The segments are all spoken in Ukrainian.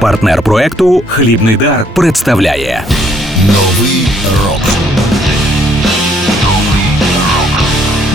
Партнер проекту Хлібний дар представляє Новий рок.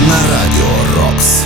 На радіо Рокс.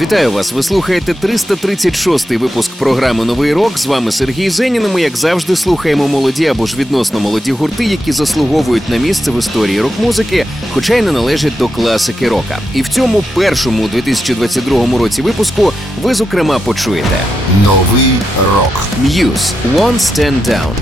Вітаю вас! Ви слухаєте 336-й випуск програми Новий рок. З вами Сергій Зенін. і Ми, як завжди, слухаємо молоді або ж відносно молоді гурти, які заслуговують на місце в історії рок-музики, хоча й не належать до класики рока. І в цьому першому 2022 році випуску ви зокрема почуєте. Новий рок. Muse «Won't Stand Down»,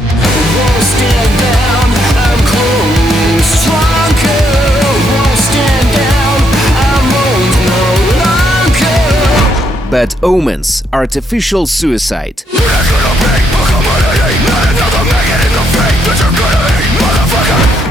Bad Omens «Artificial Suicide»,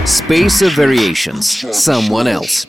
Spacer Variations «Someone Else»,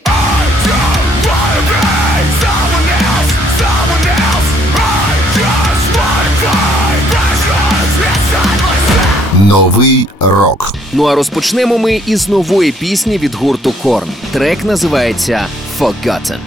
Новий рок. Ну а розпочнемо ми із нової пісні від гурту Корн. Трек називається Forgotten.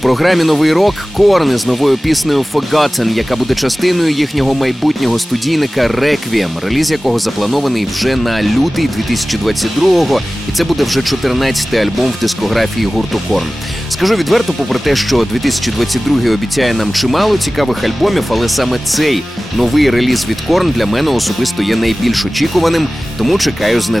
Програмі Новий рок Корн із новою піснею Forgotten, яка буде частиною їхнього майбутнього студійника Requiem, реліз якого запланований вже на лютий 2022-го, і це буде вже 14-й альбом в дискографії гурту Корн. Скажу відверто, попри те, що 2022 обіцяє нам чимало цікавих альбомів, але саме цей новий реліз від Корн для мене особисто є найбільш очікуваним, тому чекаю з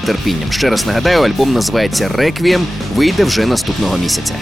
нетерпінням. Ще раз нагадаю, альбом називається Requiem, вийде вже наступного місяця.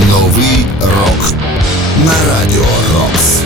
Новий рок. На радіо Рокс.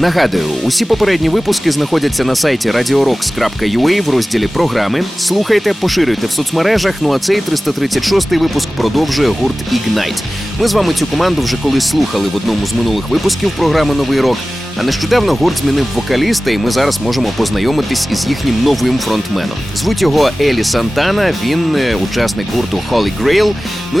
Нагадую, усі попередні випуски знаходяться на сайті radiorocks.ua в розділі програми. Слухайте, поширюйте в соцмережах. Ну а цей 336-й випуск продовжує гурт Ignite. Ми з вами цю команду вже колись слухали в одному з минулих випусків програми Новий рок. А нещодавно гурт змінив вокаліста, і ми зараз можемо познайомитись із їхнім новим фронтменом. Звуть його Елі Сантана. Він е, учасник гурту Holy Grail, ну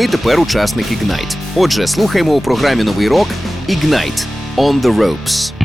і тепер учасник Ignite. Отже, слухаємо у програмі Новий рок Ignite On The Ropes.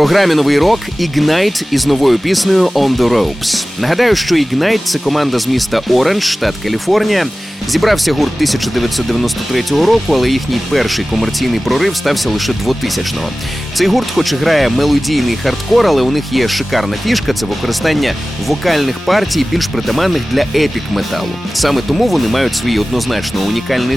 Програмі Новий рок Ignite із новою піснею On the Ropes. Нагадаю, що Ignite – це команда з міста Оранж, штат Каліфорнія. Зібрався гурт 1993 року, але їхній перший комерційний прорив стався лише 2000-го. Цей гурт, хоч і грає мелодійний хардкор, але у них є шикарна фішка це використання вокальних партій, більш притаманних для епік металу. Саме тому вони мають свій однозначно унікальний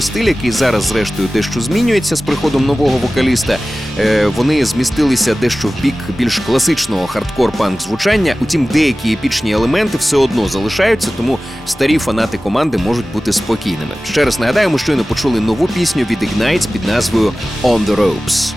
стиль, який зараз, зрештою, дещо змінюється з приходом нового вокаліста. Е, вони змістилися дещо в бік більш класичного хардкор-панк звучання. Утім, деякі епічні елементи все одно залишаються, тому старі фанати команди можуть бути спокійними. Ще раз нагадаю, ми щойно почули нову пісню від Ignite під назвою On the Ropes.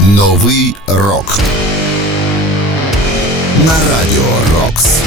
Новий рок. На радіо Рокс.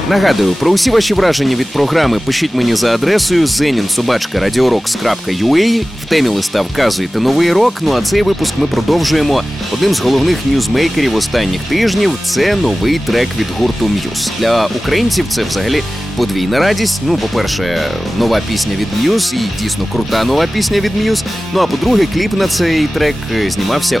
Нагадую, про усі ваші враження від програми пишіть мені за адресою zeninsobachka.radiorocks.ua. В темі листа вказуєте новий рок. Ну а цей випуск ми продовжуємо одним з головних ньюзмейкерів останніх тижнів. Це новий трек від гурту Muse. Для українців це взагалі подвійна радість. Ну, по-перше, нова пісня від Muse і дійсно крута нова пісня від Muse. Ну а по-друге, кліп на цей трек е, знімався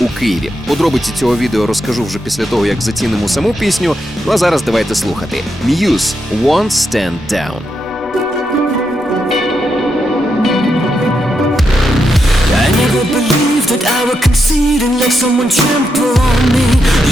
у Києві. Подробиці цього відео розкажу вже після того, як зацінимо саму пісню. Ну а зараз давайте слухати. Muse Won't Stand Down. I never believed that I would concede and let someone trample on me.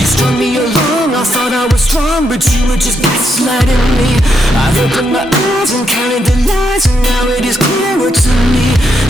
Strung me along, I thought I was strong, but you were just gaslighting me. I've opened my eyes and counted the lies, and now it is clearer to me.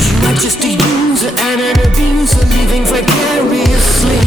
You are just a user and an abuser, living vicariously.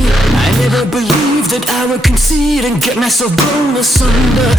I never believed that I would concede and get myself blown asunder.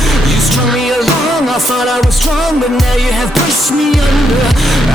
Thought I was strong, but now you have pushed me under.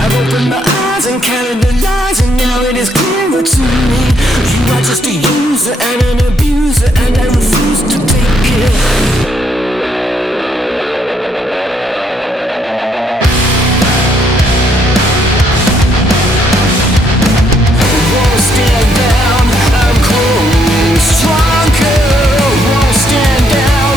I've opened my eyes and counted the lies, and now it is clearer to me. You are just a user and an abuser, and I refuse to take it.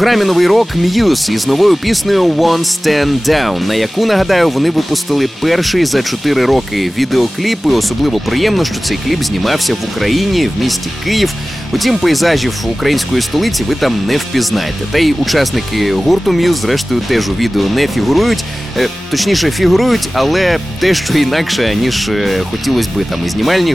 Програмі Новий рок Muse із новою піснею «One Stand Down, на яку нагадаю, вони випустили перший за 4 роки відеокліп. І особливо приємно, що цей кліп знімався в Україні в місті Київ. Утім, пейзажів української столиці ви там не впізнаєте. Та й учасники гурту Muse, зрештою, теж у відео не фігурують. Е, Точніше, фігурують, але дещо інакше, ніж е, хотілося би там і знімальній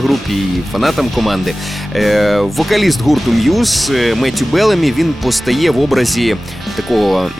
групі, і фанатам команди. Е, Вокаліст гурту е, Меттю Белемі він постає в образі такого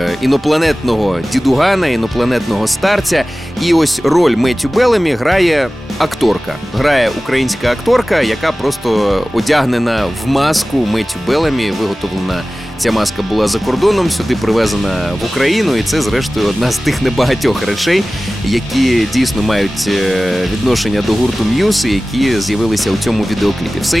інопланетного дідугана, інопланетного старця. І ось роль Меттю Белемі грає акторка. Грає українська акторка, яка просто одягнена в маску Меттю Белемі, виготовлена. Ця маска була за кордоном, сюди привезена в Україну, і це, зрештою, одна з тих небагатьох речей, які дійсно мають е, відношення до гурту і які з'явилися у цьому відеокліпі. Все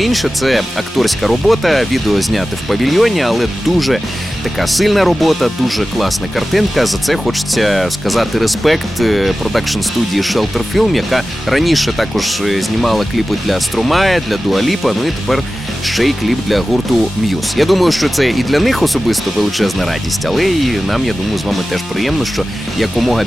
інше це акторська робота, відео зняте в павільйоні, але дуже така сильна робота, дуже класна картинка. За це хочеться сказати респект продакшн студії Shelter Film, яка раніше також е, знімала кліпи для Струмая, для Дуаліпа. Ну і тепер ще й кліп для гурту Muse. Я думаю, що це і для них особисто величезна радість, але і нам, я думаю, з вами теж приємно, що якомога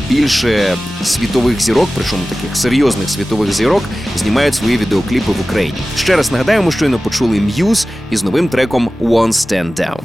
більше світових зірок, причому таких серйозних світових зірок, знімають свої відеокліпи в Україні. Ще раз нагадаємо, щойно почули Muse із новим треком One Stand Down.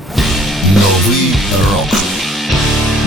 Новий рок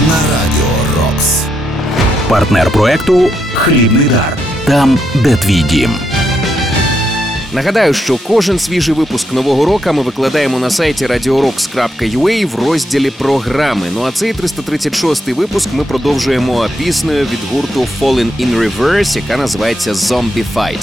на радіо Рокс. Партнер проекту Хлібний дар. Там, де твій дім. Нагадаю, що кожен свіжий випуск нового року ми викладаємо на сайті radiorocks.ua в розділі програми. Ну а цей 336-й випуск ми продовжуємо піснею від гурту Fallen in Reverse, яка називається Zombie Fight.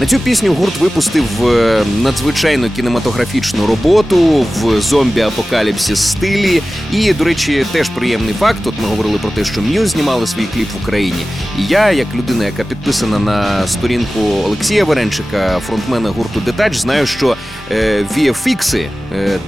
На цю пісню гурт випустив е, надзвичайно кінематографічну роботу в зомбі-апокаліпсис стилі. І, до речі, теж приємний факт. От ми говорили про те, що М'юз знімали свій кліп в Україні. І я, як людина, яка підписана на сторінку Олексія Веренчика, фронтмена гурту Детач, знаю, що е, VFX е,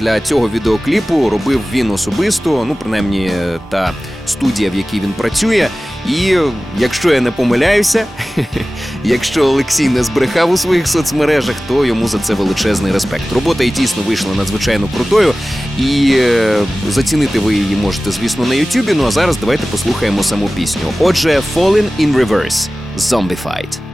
для цього відеокліпу робив він особисто, ну принаймні е, та студія, в якій він працює. І якщо я не помиляюся, якщо Олексій не збрехав у своїх соцмережах, то йому за це величезний респект. Робота і дійсно вийшла надзвичайно крутою, і е, зацінити ви її можете, звісно, на Ютубі. Ну а зараз давайте послухаємо саму пісню. Отже, Fallen in Reverse Zombified. The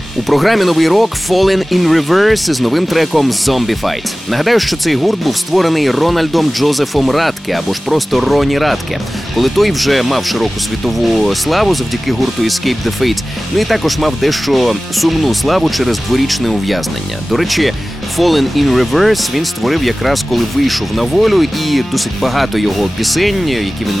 програмі Новий рок Fallen in Reverse з новим треком Zombified. Нагадаю, що цей гурт був створений Рональдом Джозефом Радке або ж просто Роні Радке, коли той вже мав широку світову славу завдяки гурту Escape the Fate, ну і також мав дещо сумну славу через дворічне ув'язнення. До речі, Fallen in Reverse він створив якраз коли вийшов на волю, і досить багато його пісень, які він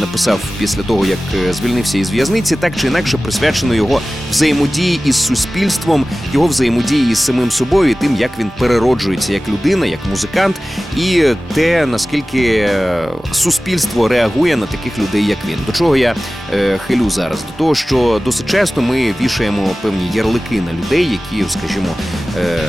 написав після того, як е, звільнився із в'язниці, так чи інакше присвячено його взаємодії із суспільством, його взаємодії із самим собою, і тим, як він перероджується як людина, як музикант, і те наскільки е, суспільство реагує на таких людей, як він. До чого я е, хилю зараз? До того, що досить часто ми вішаємо певні ярлики на людей, які, скажімо, е,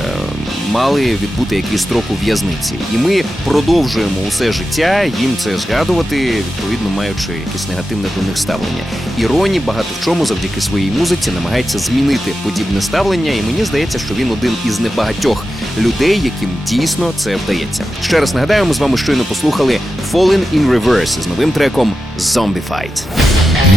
мали відбути якийсь строк у в'язниці. І ми продовжуємо усе життя їм це згадувати, відповідно маючи якесь негативне до них ставлення. І Роні багато в чому завдяки своїй музиці намагається змінити подібне ставлення, і мені здається, що він один із небагатьох людей, яким дійсно це вдається. Ще раз нагадаю, ми з вами щойно послухали Fallen in Reverse з новим треком Zombified.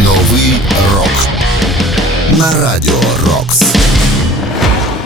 Новий рок на радіо Рокс.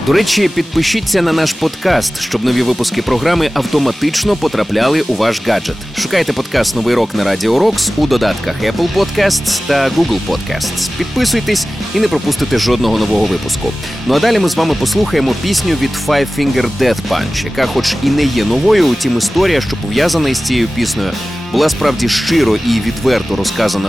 До речі, підпишіться на наш подкаст, щоб нові випуски програми автоматично потрапляли у ваш гаджет. Шукайте подкаст Новий рок на Радіо Рокс у додатках Apple Podcasts та Google Podcasts. Підписуйтесь і не пропустите жодного нового випуску. Ну а далі ми з вами послухаємо пісню від Five Finger Death Punch, яка, хоч і не є новою, утім історія, що пов'язана із цією піснею, була справді щиро і відверто розказана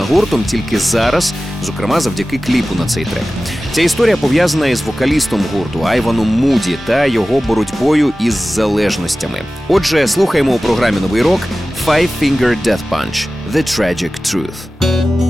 гуртом тільки зараз, зокрема завдяки кліпу на цей трек. Ця історія пов'язана із вокалістом гурту Айваном Муді та його боротьбою із залежностями. Отже, слухаємо у програмі Новий рок Five Finger Death Punch – The Tragic Truth.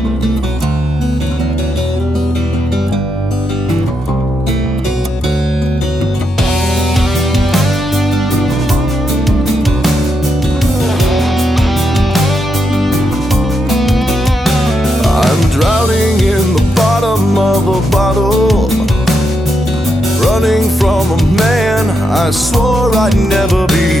I swore I'd never be.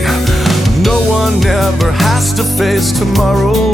No one ever has to face tomorrow.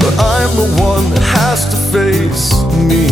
But I'm the one that has to face me.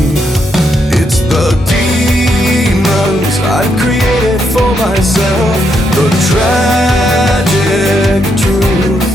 It's the demons I've created for myself. The tragic truth.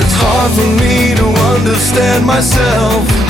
It's hard for me to understand myself.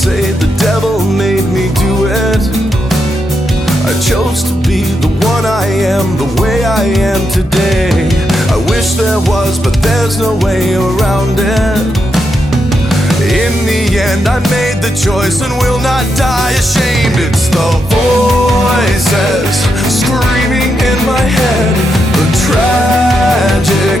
Choice and will not die ashamed. It's the voices screaming in my head, the tragic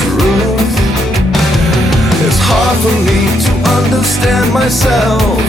truth. It's hard for me to understand myself.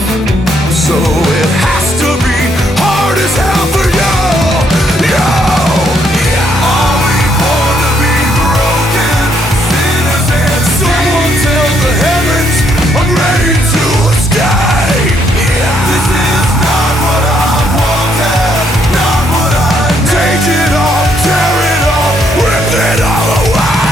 So it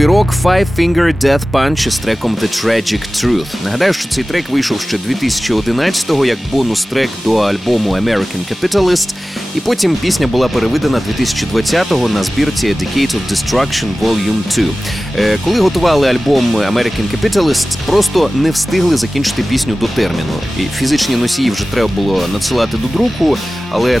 новий рок Five Finger Death Punch із треком The Tragic Truth. Нагадаю, що цей трек вийшов ще 2011-го як бонус-трек до альбому American Capitalist, і потім пісня була переведена 2020-го на збірці A Decade of Destruction Volume 2. Е, Коли готували альбом American Capitalist, просто не встигли закінчити пісню до терміну. І фізичні носії вже треба було надсилати до друку, але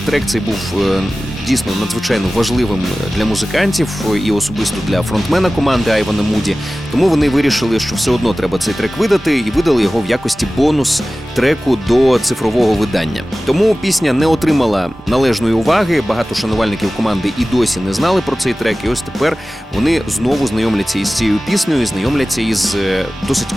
трек цей був е, дійсно надзвичайно важливим для музикантів і особисто для фронтмена команди Айвана Муді. Тому вони вирішили, що все одно треба цей трек видати, і видали його в якості бонус треку до цифрового видання. Тому пісня не отримала належної уваги. Багато шанувальників команди і досі не знали про цей трек. І ось тепер вони знову знайомляться із цією піснею, знайомляться із е, досить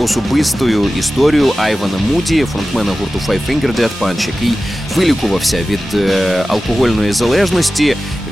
особистою історією Айвана Муді, фронтмена гурту Five Finger Death Punch, який вилікувався від е, алкогольної залежності.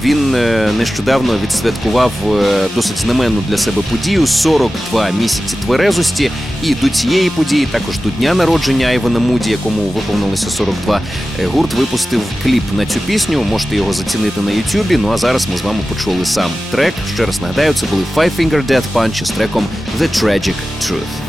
Він е, нещодавно відсвяткував е, досить знаменну для себе подію 42 місяці тверезості. І до цієї події, також до дня народження Айвана Муді, якому виповнилося 42, е, гурт випустив кліп на цю пісню. Можете його зацінити на Ютубі. Ну а зараз ми з вами почули сам трек. Ще раз нагадаю, це були Five Finger Death Punch з треком The Tragic Truth.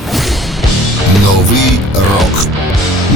Новий рок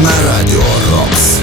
на радіо Рокс.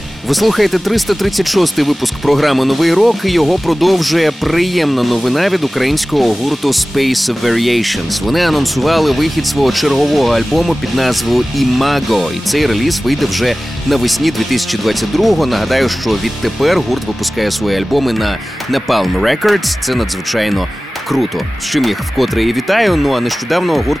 Ви слухаєте 336-й випуск програми Новий рок. і Його продовжує приємна новина від українського гурту Space Variations. Вони анонсували вихід свого чергового альбому під назвою Імаго. І цей реліз вийде вже навесні 2022-го. Нагадаю, що відтепер гурт випускає свої альбоми на Napalm Records. Це надзвичайно круто. З чим їх вкотре і вітаю. Ну а нещодавно гурт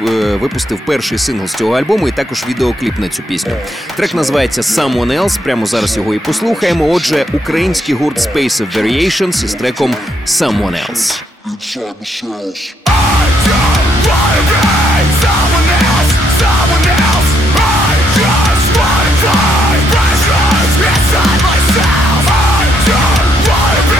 е, випустив перший сингл з цього альбому і також відеокліп на цю пісню. Трек називається Someone Else. Прямо зараз його і послухаємо. Отже, український гурт Space of Variations із треком Someone Else.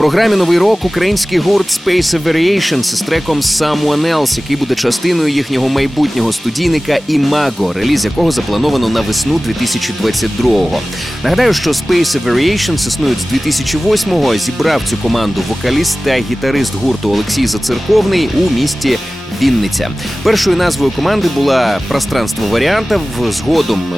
Програмі новий рок український гурт Space Variations з треком Someone Else, який буде частиною їхнього майбутнього студійника Imago, реліз якого заплановано на весну 2022-го. Нагадаю, що Space Variations існують з 2008-го. Зібрав цю команду вокаліст та гітарист гурту Олексій Зацерковний у місті Вінниця. Першою назвою команди була пространство варіантів. Згодом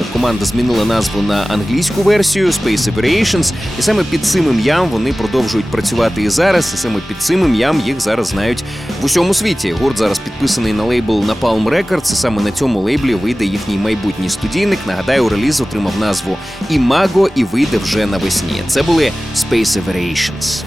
команда змінила назву на англійську версію Space Variations, і саме під цим ім'ям вони продовжують працювати і зараз. І саме під цим ім'ям їх зараз знають в усьому світі. Гурт зараз підписаний на лейбл Napalm Records, і Саме на цьому лейблі вийде їхній майбутній студійник. Нагадаю, реліз отримав назву Imago і вийде вже навесні. Це були Space Variations.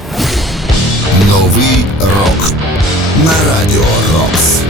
Новий рок на радіо Рокс.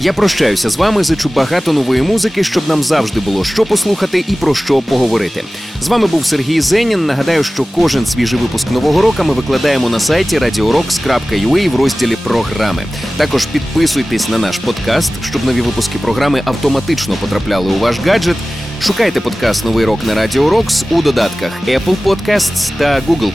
Я прощаюся з вами, зичу багато нової музики, щоб нам завжди було що послухати і про що поговорити. З вами був Сергій Зенін. Нагадаю, що кожен свіжий випуск нового року ми викладаємо на сайті radiorocks.ua в розділі програми. Також підписуйтесь на наш подкаст, щоб нові випуски програми автоматично потрапляли у ваш гаджет. Шукайте подкаст Новий рок на Радіо Рокс у додатках Apple Podcasts та Google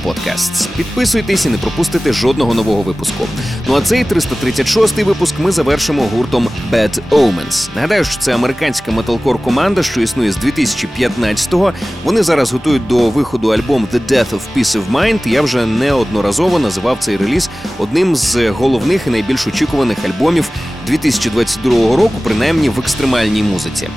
Podcasts. Підписуйтесь і не пропустите жодного нового випуску. Ну а цей 336-й випуск ми завершимо гуртом Bad Omens. Нагадаю, що це американська металкор команда, що існує з 2015-го. Вони зараз готують до виходу альбом The Death of Peace of Mind. Я вже неодноразово називав цей реліз одним з головних і найбільш очікуваних альбомів 2022 року, принаймні в екстремальній музиці.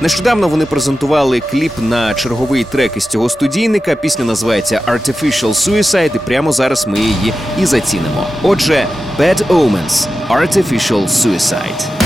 Нещодавно вони презентували кліп на черговий трек із цього студійника. Пісня називається Artificial Suicide, і прямо зараз ми її і зацінимо. Отже, Bad Omens – Artificial Suicide.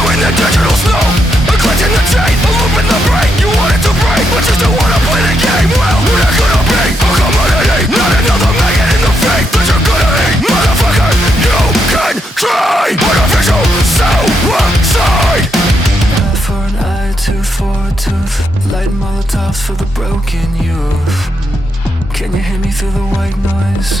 The white noise,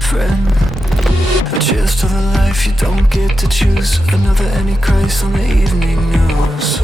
friend? A cheers to the life you don't get to choose. Another antichrist on the evening news.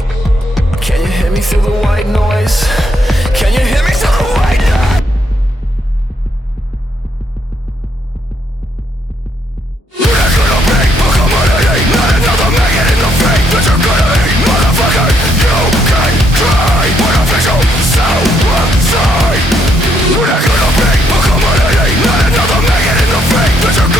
Can you hear me through the white noise? Can you hear me through the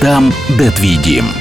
Там, де твій дім.